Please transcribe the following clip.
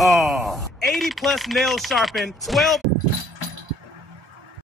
Oh. 80 plus nails sharpened, 12.